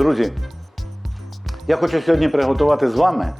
Друзі, я хочу сьогодні приготувати з вами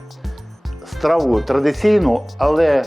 страву традиційну, але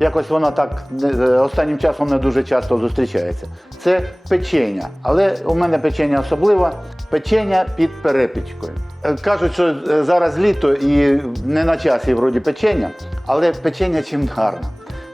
якось вона так е, останнім часом не дуже часто зустрічається. Це печення. Але у мене печення особливе печення під перепічкою. Е, Кажуть, що е, зараз літо і не на часі вроді печення, але печення чим гарно.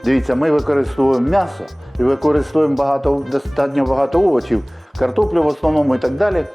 Дивіться, ми використовуємо м'ясо і використовуємо багато, достатньо багато овочів, картоплю в основному і так далі.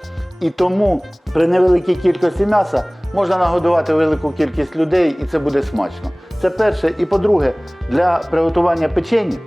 І тому при невеликій кількості м'яса можна нагодувати велику кількість людей, і це буде смачно. Це перше. І по-друге, для приготування печені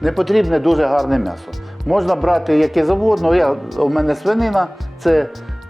не потрібне дуже гарне м'ясо. Можна брати яке завгодно. Я, у мене свинина, це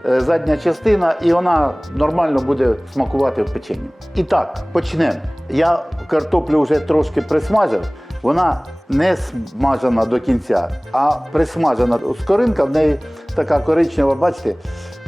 е, задня частина, і вона нормально буде смакувати в печенні. І так, почнемо. Я картоплю вже трошки присмажив. Вона не смажена до кінця, а присмажена. Скоринка в неї така коричнева, бачите?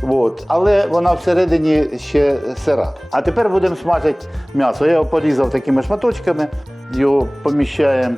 От. Але вона всередині ще сира. А тепер будемо смажити м'ясо. Я його порізав такими шматочками, його поміщаємо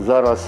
зараз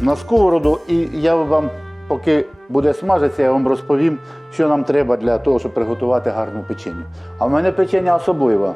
на сковороду, і я вам, поки буде смажитися, я вам розповім, що нам треба для того, щоб приготувати гарну печеню. А в мене печення особлива,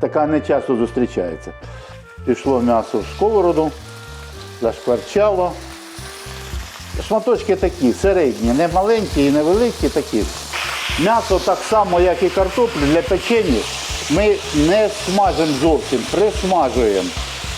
така не часто зустрічається. Пішло м'ясо в сковороду, зашкварчало. Шматочки такі, середні, не маленькі і не великі такі. М'ясо так само, як і картоплю для печені, ми не смажимо зовсім, присмажуємо,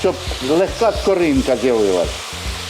щоб легка скоринка з'явилась.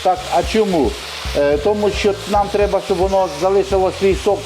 Так, а чому? Е, тому що нам треба, щоб воно залишило свій сок,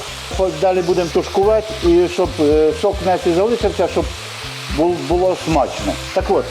далі будемо тушкувати, і щоб е, сок м'ясі залишився, щоб було смачно. Так от,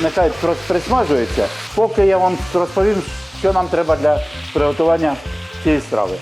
нехай присмажується, поки я вам розповім, що нам треба для приготування цієї страви.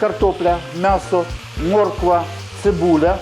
Картопля, м'ясо, морква, цибуля,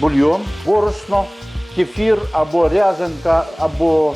бульйон, борошно, кефір або рязанка, або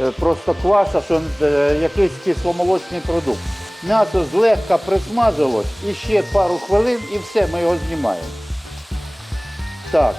е, просто кваса, що е, якийсь кисломолочний продукт. М'ясо злегка присмажилось і ще пару хвилин і все, ми його знімаємо. Так.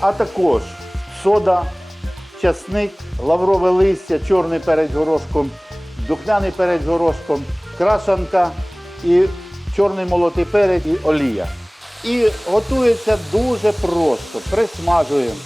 А також сода, часник, лаврове листя, чорний перець горошком, духмяний перець горошком, крашанка і чорний молотий перець і олія. І готується дуже просто. Присмажуємо.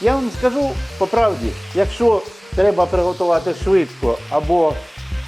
Я вам скажу по правді, якщо треба приготувати швидко або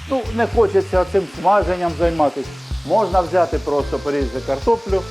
ну, не хочеться цим смаженням займатися, можна взяти просто порізати картоплю,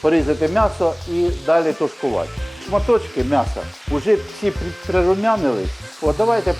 порізати м'ясо і далі тушкувати. Шматочки м'яса вже всі при- прирумянились. От давайте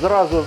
зразу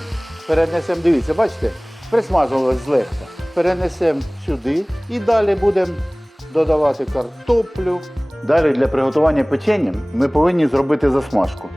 перенесемо. Дивіться, бачите, присмажилось злегка. Перенесемо сюди і далі будемо додавати картоплю. Далі для приготування печення ми повинні зробити засмажку.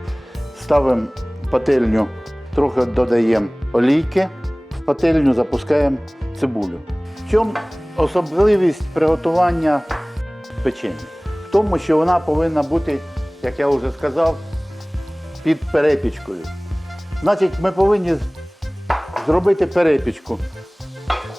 Ставимо пательню, трохи додаємо олійки, в пательню запускаємо цибулю. В чому особливість приготування печення? Тому, що вона повинна бути, як я вже сказав, під перепічкою. Значить, ми повинні зробити перепічку.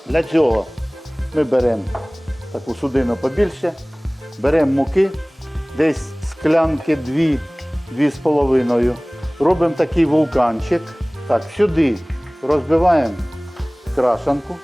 Для цього ми беремо таку судину побільше, беремо муки, десь склянки дві, дві з половиною. Робимо такий вулканчик. Так, сюди розбиваємо крашанку,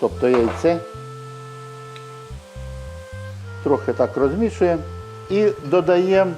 тобто яйце. Трохи так розмішуємо і додаємо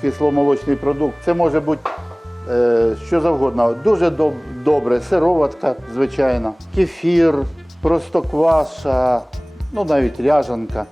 кисломолочний продукт. Це може бути е, що завгодно. Дуже доб- добре, сироватка, звичайно, кефір, простокваша, ну навіть ряжанка.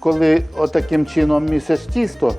Коли отаким чином місиш тісто,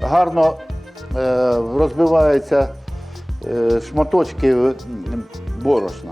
гарно е, розбиваються е, шматочки борошна.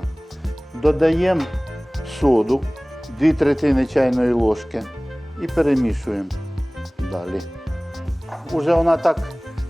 Додаємо соду, дві третини чайної ложки і перемішуємо далі. Уже вона так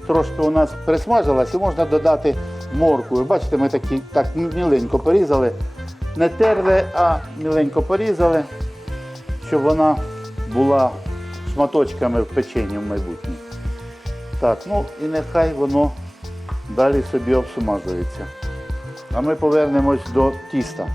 трошки у нас присмажилась і можна додати моркву. Бачите, ми такі, так міленько порізали. Не терли, а міленько порізали, щоб вона була шматочками в печенні в майбутнє. Так, ну і нехай воно далі собі обсмажується. А ми повернемось до тіста.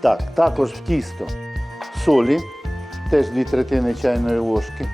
Так, також в тісто солі, теж дві третини чайної ложки.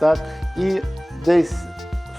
Так, і десь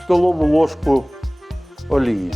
столову ложку олії.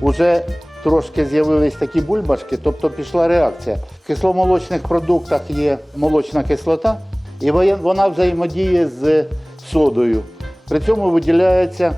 Уже трошки з'явились такі бульбашки, тобто пішла реакція. В кисломолочних продуктах є молочна кислота, І вона взаємодіє з содою. При цьому виділяється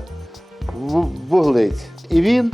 вуглець. І він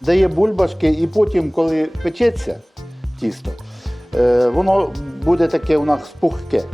дає бульбашки, і потім, коли печеться тісто, е, воно буде таке у нас пухке.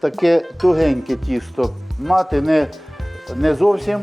Таке тугеньке тісто мати, не, не зовсім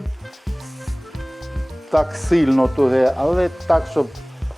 так сильно туге, але так, щоб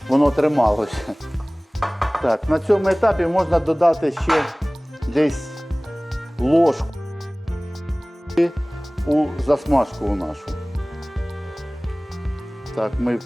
воно трималося. Так, на цьому етапі можна додати ще десь ложку у засмажку нашу. Так, ми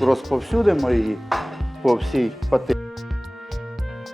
розповсюдимо її по всій пати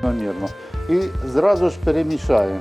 намірно. І зразу ж перемішаємо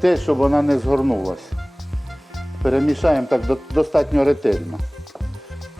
те, щоб вона не згорнулася. Перемішаємо так достатньо ретельно.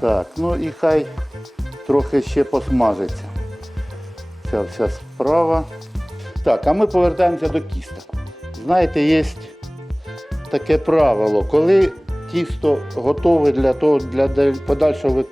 Так, ну і хай трохи ще посмажиться. Ця вся справа. Так, а ми повертаємося до тіста. Знаєте, є таке правило, коли тісто готове для того, для подальшого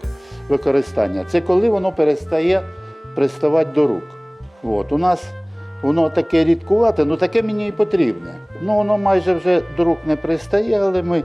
використання, це коли воно перестає приставати до рук. От, у нас воно таке рідкувате, ну таке мені і потрібне. Ну, воно майже вже до рук не пристає, але ми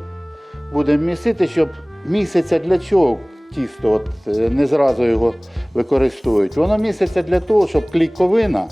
будемо місити, щоб місяця для чого тісто, от, е, не зразу його використовують. Воно місяця для того, щоб клейковина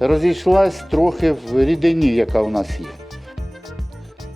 розійшлась трохи в рідині, яка у нас є.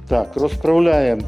Так, розправляємо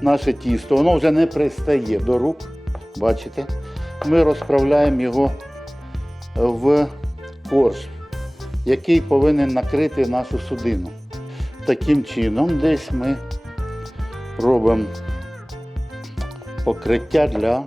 наше тісто, воно вже не пристає до рук. Бачите? Ми розправляємо його в корж, який повинен накрити нашу судину. Таким чином, десь ми робимо покриття для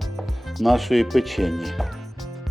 нашої печені.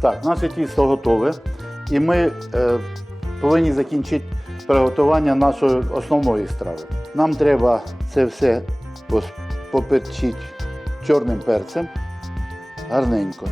Так, наше тісто готове. І ми е, повинні закінчити приготування нашої основної страви. Нам треба це все попечити чорним перцем гарненько,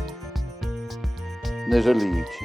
не жаліючи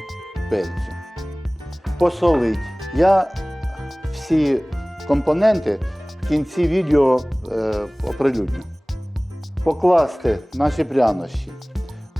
перцю. Посолить. Я всі компоненти в кінці відео е, оприлюдню. Покласти наші прянощі.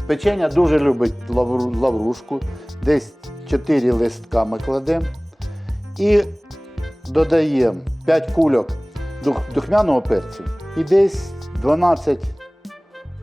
Печення дуже любить лавру- лаврушку, десь 4 листка ми кладемо. І додаємо 5 кульок духмяного перцю і десь 12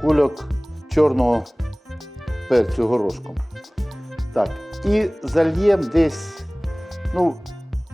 кульок чорного перцю горошком. Так. І зальємо десь ну,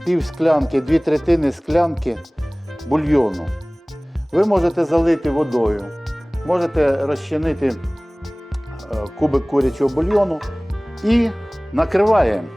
пів склянки, дві третини склянки бульйону. Ви можете залити водою, можете розчинити е, кубик курячого бульйону і накриваємо,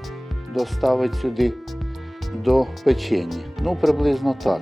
доставити сюди до печені. Ну, приблизно так.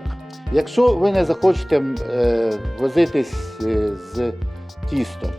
Якщо ви не захочете е, возитись е, з тістом,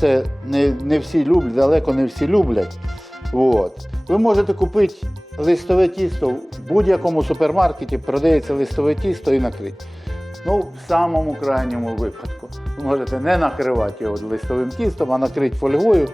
це не, не всі люблять, далеко не всі люблять. От. Ви можете купити листове тісто в будь-якому супермаркеті, продається листове тісто і накрити. Ну, в самому крайньому випадку. Ви можете не накривати його листовим тістом, а накрити фольгою.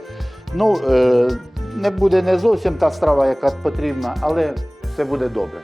Ну, е, не буде не зовсім та страва, яка потрібна, але все буде добре.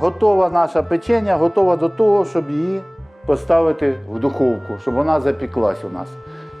Готова наша печення, готова до того, щоб її поставити в духовку, щоб вона запіклась у нас.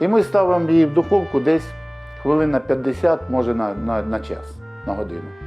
І ми ставимо її в духовку десь хвилин на 50, може на, на, на час, на годину.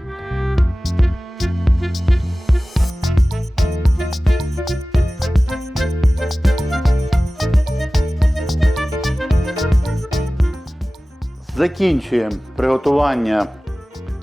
Закінчуємо приготування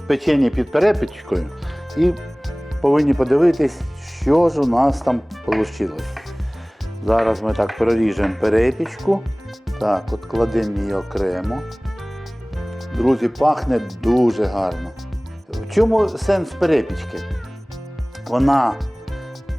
печення під перепічкою і повинні подивитись, що ж у нас там вийшло. Зараз ми так проріжемо перепічку. Так, от кладемо її окремо. Друзі, пахне дуже гарно. В чому сенс перепічки? Вона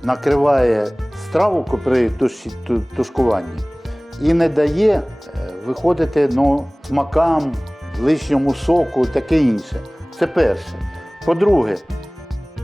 накриває страву при тушкуванні і не дає виходити ну, смакам, лишньому соку, таке інше. Це перше. По-друге,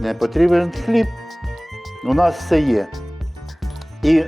не потрібен хліб. У нас все є. І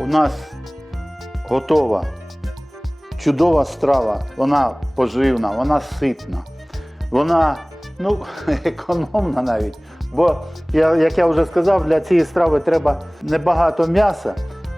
у нас готова чудова страва, вона поживна, вона ситна, вона ну, економна навіть. Бо, як я вже сказав, для цієї страви треба небагато м'яса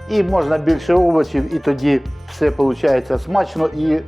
і можна більше овочів, і тоді все виходить смачно і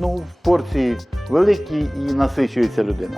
ну, в порції великі і насичується людина.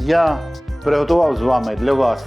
Я приготував з вами для вас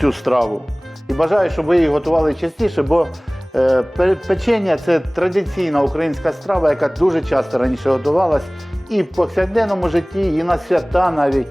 цю страву. І бажаю, щоб ви її готували частіше, бо е, печення це традиційна українська страва, яка дуже часто раніше готувалась і в повсякденному житті, і на свята навіть.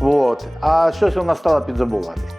От. А щось вона стала підзабуватись.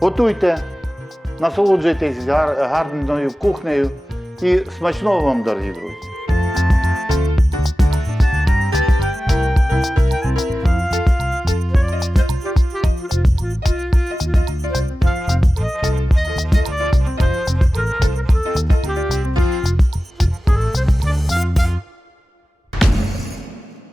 Готуйте, насолоджуйтесь гар- гарною кухнею і смачного вам, дорогі друзі!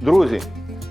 Друзі,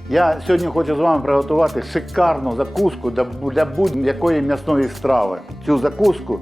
я сьогодні хочу з вами приготувати шикарну закуску для будь-якої м'ясної страви. Цю закуску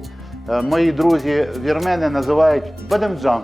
мої друзі вірмени називають бадемджан.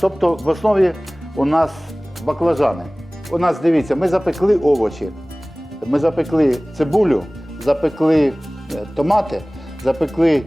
Тобто в основі у нас баклажани. У нас дивіться, ми запекли овочі, ми запекли цибулю, запекли е, томати, запекли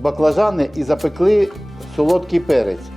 баклажани і запекли солодкий перець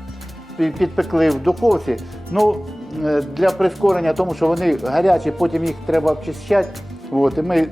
підпекли в духовці. Ну, е, для прискорення, тому що вони гарячі, потім їх треба обчищати. От, і ми е,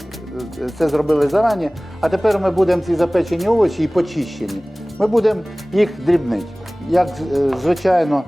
це зробили зарані. А тепер ми будемо ці запечені овочі і почищені. Ми будемо їх дрібнити. Як е, звичайно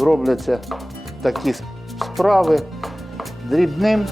робляться такі справи дрібним.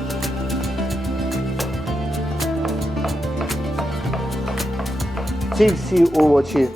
Ці всі овочі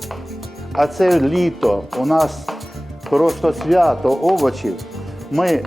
а це літо. У нас просто свято овочів. Ми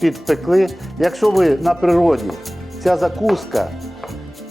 підпекли. Якщо ви на природі, ця закуска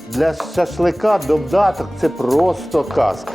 для шашлика додаток це просто казка.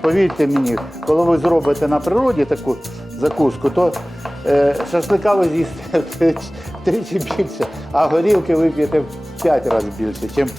Повірте мені, коли ви зробите на природі таку закуску, то е, шашлика ви з'їсте втричі більше, а горілки вип'єте в 5 разів більше, ніж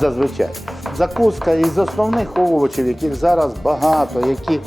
зазвичай. Закуска із основних овочів, яких зараз багато, які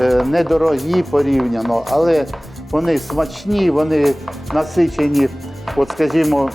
е, недорогі порівняно, але вони смачні, вони насичені, от скажімо,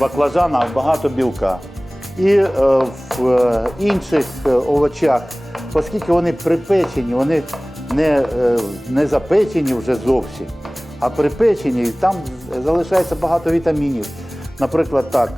баклажана багато білка. І е, в е, інших е, овочах, оскільки вони припечені, вони не, не запечені вже зовсім, а припечені, там залишається багато вітамінів. Наприклад, так.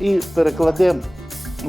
І перекладемо,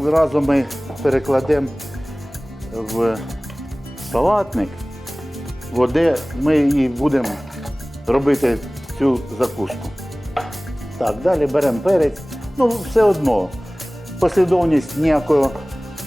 зразу ми перекладемо в салатник, де ми і будемо робити цю закуску. Так, далі беремо перець. Ну, все одно. Послідовність ніякого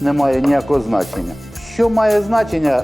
не має ніякого значення. Що має значення,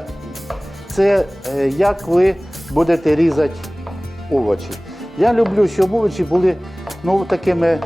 це е, як ви будете різати овочі. Я люблю, щоб овочі були ну, такими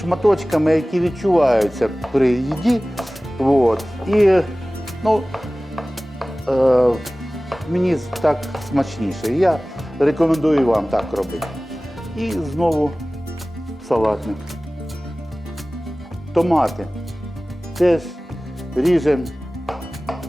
шматочками, які відчуваються при їді. От. І ну, е, мені так смачніше. Я рекомендую вам так робити. І знову салатник. Томати. Теж ріжемо,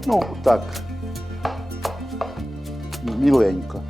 ну так, міленько.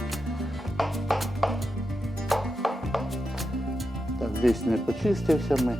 Так, десь не почистився ми.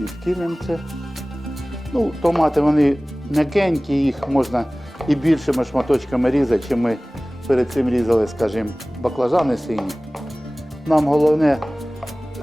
Відкинемо це. Ну, томати вони м'якенькі, їх можна і більшими шматочками різати, чим ми перед цим різали, скажімо, баклажани сині. Нам головне,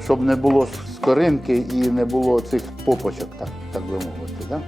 щоб не було скоринки і не було цих попочок, так, так би мовити. Да?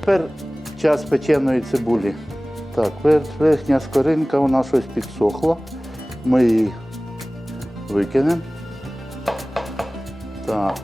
Тепер час печеної цибулі. Так, верхня скоринка, вона щось підсохла. Ми її викинемо. Так.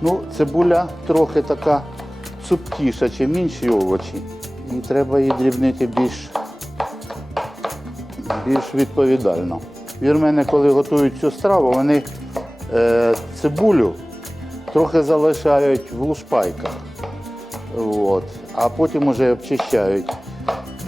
Ну, цибуля трохи така цупкіша, ніж інші овочі. І треба її дрібнити більш, більш відповідально. Вірмени, коли готують цю страву, вони цибулю трохи залишають в лушпайках. От. А потім вже обчищають.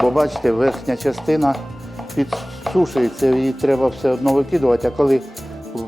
Бо бачите, верхня частина підсушується, її треба все одно викидувати, а коли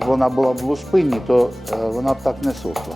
вона була в лушпині, то е, вона б так не сохла.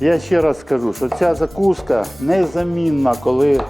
Я ще раз скажу, що ця закуска незамінна, коли,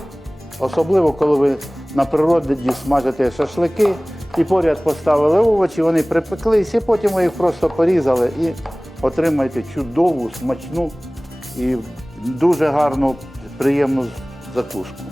особливо коли ви на природі смажите шашлики і поряд поставили овочі, вони припеклись, і потім ви їх просто порізали і отримаєте чудову, смачну і дуже гарну, приємну закуску.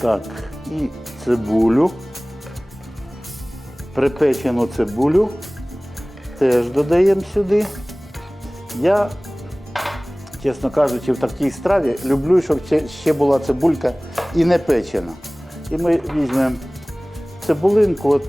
Так, і цибулю. Припечену цибулю теж додаємо сюди. Я, чесно кажучи, в такій страві люблю, щоб ще була цибулька і не печена. І ми візьмемо цибулинку, от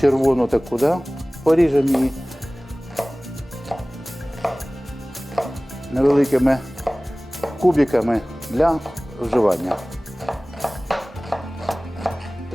червону таку, да? поріжемо її невеликими кубиками для вживання.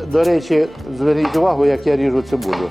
До речі, зверніть увагу, як я ріжу цибулю.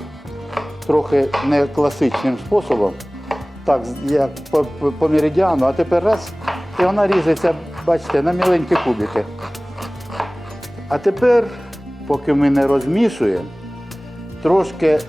Трохи не класичним способом, так, як по, по, по меридіану, а тепер раз, і вона різається, бачите, на міленькі кубики. А тепер, поки ми не розмішуємо, трошки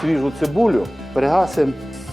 свіжу цибулю пригасимо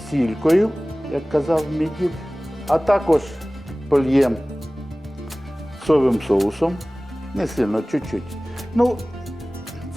сількою, як казав мій дід, а також польємо соєвим соусом, не сильно, чуть-чуть. Ну,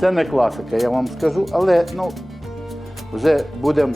це не класика, я вам скажу, але ну, вже будемо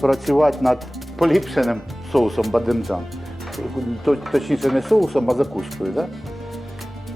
працювати над поліпшеним соусом бадемджан. Точніше, не соусом, а закускою. Да?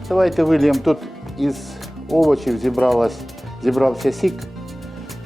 Давайте вильємо. Тут із овочів зібралась, зібрався сік.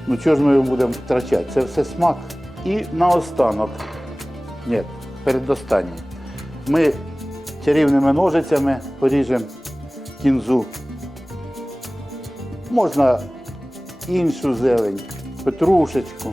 Ну чого ж ми його будемо втрачати? Це все смак. І наостанок, ні, передостанній. Ми чарівними ножицями поріжемо кінзу. Можна іншу зелень, петрушечку,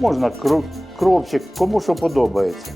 можна кропчик, кому що подобається.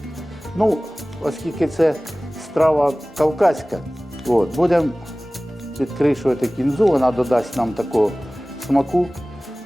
Ну, оскільки це страва кавказька, от, будемо підкришувати кінзу, вона додасть нам такого смаку.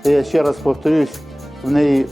Я ще раз повторюсь, в неї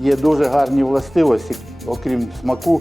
є дуже гарні властивості, окрім смаку,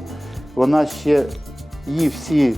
вона ще її всі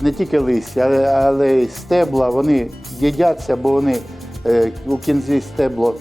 не тільки листя, але, але й стебла, вони їдяться, бо вони е, у кінзі стебло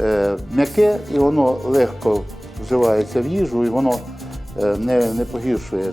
е, м'яке і воно легко вживається в їжу і воно е, не, не погіршує,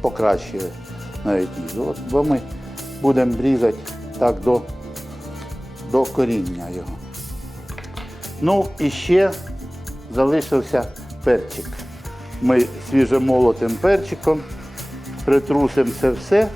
покращує навіть їжу. От, бо ми будемо різати так до, до коріння його. Ну і ще залишився перчик. Ми свіжомолотим перчиком притрусимо це все.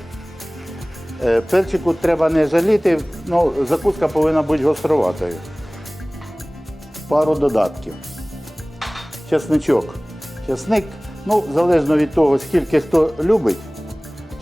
Е, Перчику треба не жаліти, ну, закуска повинна бути гостроватою. Пару додатків. Чесничок. Чесник, ну, залежно від того, скільки хто любить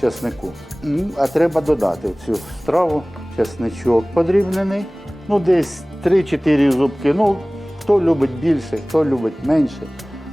чеснику, м, а треба додати цю страву чесничок подрібнений. Ну, десь 3-4 зубки. Ну, хто любить більше, хто любить менше,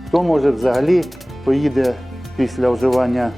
хто може взагалі поїде після вживання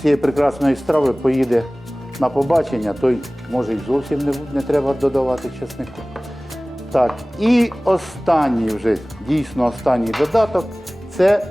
цієї прекрасної страви, поїде на побачення, той може і зовсім не, не треба додавати чеснику. Так, і останній вже, дійсно останній додаток це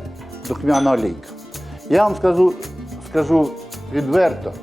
духмяна олійка. Я вам скажу, скажу відверто,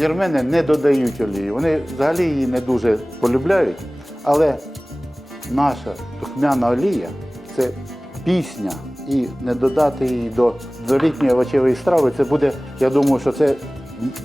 вірмени не додають олії. Вони взагалі її не дуже полюбляють, але наша духмяна олія це пісня. І не додати її до, літньої овочевої страви, це буде, я думаю, що це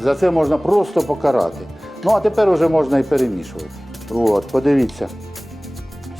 за це можна просто покарати. Ну а тепер вже можна і перемішувати. От, подивіться,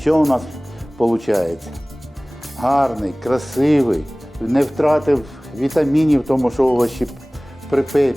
що у нас виходить. Гарний, красивий, не втратив вітамінів, тому що овочі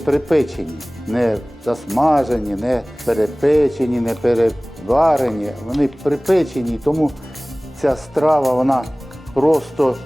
припечені, не засмажені, не перепечені, не переварені. Вони припечені, тому ця страва вона просто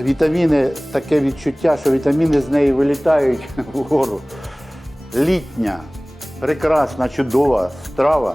вітаміни, таке відчуття, що вітаміни з неї вилітають вгору. Літня, прекрасна, чудова страва,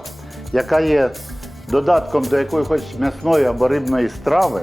яка є додатком до якоїсь м'ясної або рибної страви.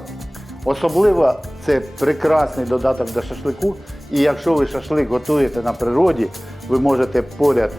Особливо це прекрасний додаток до шашлику. І якщо ви шашлик готуєте на природі, ви можете поряд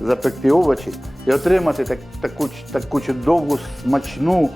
запекти овочі і отримати так- таку, таку чудову, смачну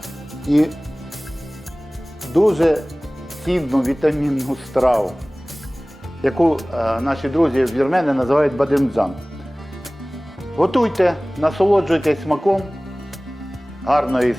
і дуже цінну вітамінну страву, яку е, наші друзі вірмени називають бадемджан. Готуйте, насолоджуйтесь смаком гарної,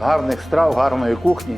гарних страв, гарної кухні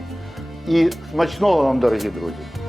і смачного вам, дорогі друзі!